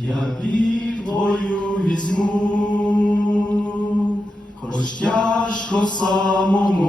Я під твою візьму, хоч тяжко самому,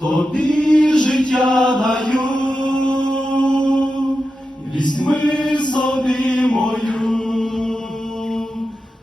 тобі життя даю, візьми собі мою,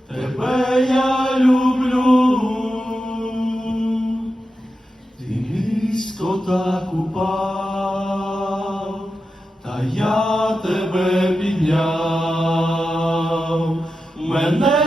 тебе я люблю, ти низько так упав, та я тебе підняв, мене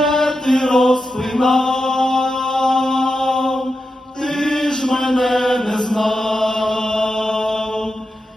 ти розпинав, ти ж мене не знав,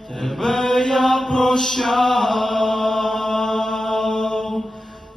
тебе я прощав,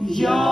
я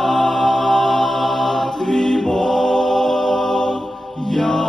твій Бог, я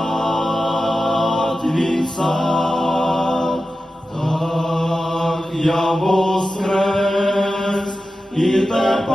твій цар, так я воскрес, і тепер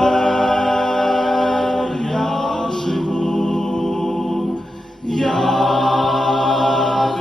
я живу, я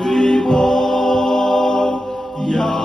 твій Бог, я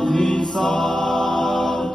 твій цар,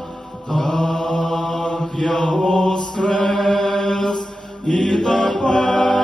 так я воскрес, і тепер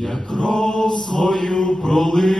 Я кров свою пролив,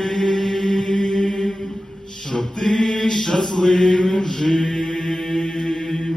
щоб ти щасливим жив,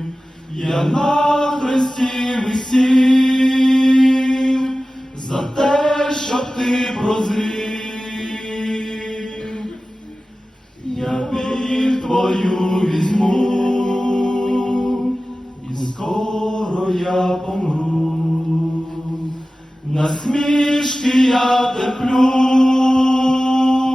я на хресті висів, за те, щоб ти прозрів, я під твою візьму, і скоро я помру. Насмішки я терплю,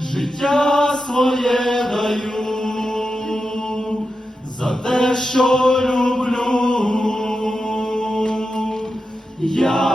життя своє даю, за те, що люблю. Я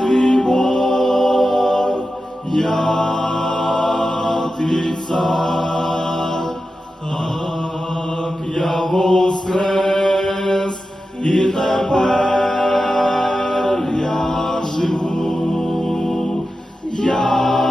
твій Бог, я твій цар, так я воскрес і тепер